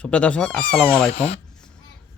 সুপ্রিয় দর্শক, আসসালামু আলাইকুম।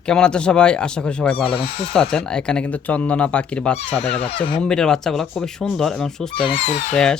কেমন আছেন সবাই? আশা করি সবাই ভালো এবং সুস্থ আছেন। এখানে কিন্তু চন্দনা পাখির বাচ্চা দেখা যাচ্ছে। হোমবিটের বাচ্চাগুলো খুবই সুন্দর এবং সুস্থ এবং ফুল ফ্রেশ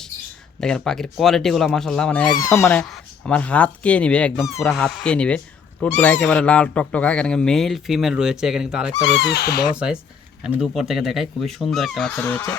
দেখেন পাখির কোয়ালিটিগুলো মাসাল্লাহ মানে একদম মানে আমার হাত খেয়ে নিবে, একদম পুরো হাত খেয়ে নিবে। টোটগুলো একেবারে লাল টকটকা, এখানে মেল ফিমেল রয়েছে। এখানে কিন্তু আরেকটা রয়েছে, একটু বড় সাইজ আমি দুপুর থেকে দেখাই, খুবই সুন্দর একটা বাচ্চা রয়েছে।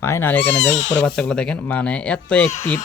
ফাইন আর এখানে যে উপরে বাচ্চাগুলো দেখেন মানে এত অ্যাক্টিভ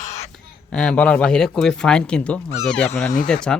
বলার বাহিরে খুবই ফাইন কিন্তু, যদি আপনারা নিতে চান।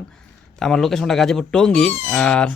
আমার লোকেশনটা গাজীপুর টঙ্গী, আর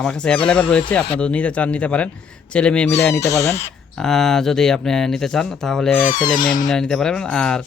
আমার কাছে অ্যাভেলেবেল রয়েছে, আপনারা যদি নিতে চান, নিতে পারেন। ছেলে মেয়ে মিলিয়ে নিতে পারবেন। যদি আপনি নিতে চান, তাহলে ছেলে মেয়ে মিলিয়ে নিতে পারবেন। আর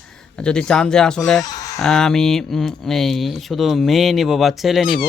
যদি চান যে আসলে আমি এই শুধু মেয়ে নিব বা ছেলে নিব,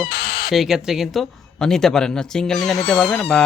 সেই ক্ষেত্রে কিন্তু নিতে পারেন। সিঙ্গেল নিলে নিতে পারবেন বা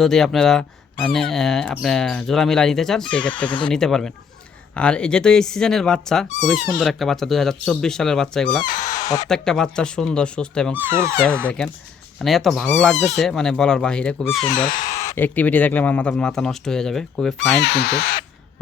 যদি আপনারা আপনি জোড়া মিলা নিতে চান, সেই ক্ষেত্রে কিন্তু নিতে পারবেন। আর যেহেতু এই সিজনের বাচ্চা, খুবই সুন্দর একটা বাচ্চা দু হাজার চব্বিশ সালের বাচ্চা এগুলা। প্রত্যেকটা বাচ্চা সুন্দর, সুস্থ এবং ফুল ফ্রেশ দেখেন। মানে এত ভালো লাগতেছে মানে বলার বাহিরে খুবই সুন্দর। অ্যাক্টিভিটি দেখলে আমার মাথা মাথা নষ্ট হয়ে যাবে, খুবই ফাইন কিন্তু।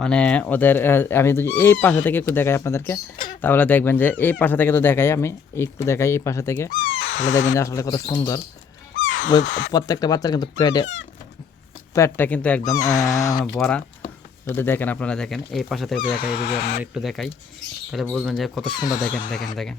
মানে ওদের আমি যদি এই পাশে থেকে একটু দেখাই আপনাদেরকে, তাহলে দেখবেন যে এই পাশে থেকে তো দেখাই আমি, একটু দেখাই এই পাশে থেকে, তাহলে দেখবেন যে আসলে কত সুন্দর। ওই প্রত্যেকটা বাচ্চার কিন্তু পেটে, পেটটা কিন্তু একদম ভরা। যদি দেখেন আপনারা, দেখেন, এই পাশে থেকে দেখাই, এদিকে আপনারা একটু দেখাই, তাহলে বুঝবেন যে কত সুন্দর, দেখেন দেখেন দেখেন।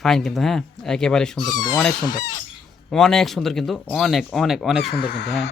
ফাইন কিন্তু হ্যাঁ? একেবারে সুন্দর কিন্তু, অনেক সুন্দর। অনেক সুন্দর কিন্তু, অনেক অনেক অনেক সুন্দর কিন্তু হ্যাঁ?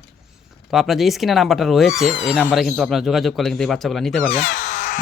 তো আপনার যে স্ক্রিনে নাম্বারটা রয়েছে, এই নাম্বারে কিন্তু আপনার যোগাযোগ করলে কিন্তু এই বাচ্চাগুলো নিতে পারবেন।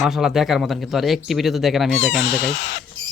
মার্শাল্লাহ দেখার মতন কিন্তু। আর অ্যাক্টিভিটি তো দেখেন, আমি দেখেন, আমি দেখাই।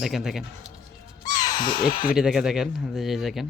দেখেন দেখেন। অ্যাক্টিভিটি দেখে দেখেন দেখেন।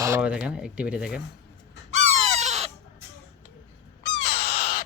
ভালোভাবে দেখেন অ্যাক্টিভিটি দেখেন।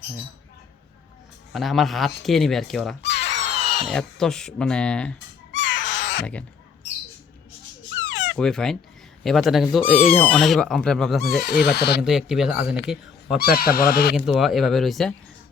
হ্যাঁ। মানে আমার হাত খেয়ে নিবে আর কি ওরা। এত মানে দেখেন। খুবই ফাইন এই বাচ্চাটা কিন্তু এই- যে অনেকে আপনারা ভাবতেছেন যে এই বাচ্চাটা কিন্তু অ্যাক্টিভ আছে নাকি? ওর পেটটা বড় থেকে কিন্তু এভাবে রয়েছে।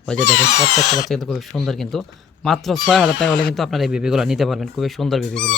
ওই যে দেখেন, প্রত্যেকটা বাচ্চা কিন্তু খুবই সুন্দর কিন্তু। মাত্র ছয় হাজার টাকা হলে কিন্তু আপনার এই বেবিগুলো নিতে পারবেন। খুবই সুন্দর বেবিগুলো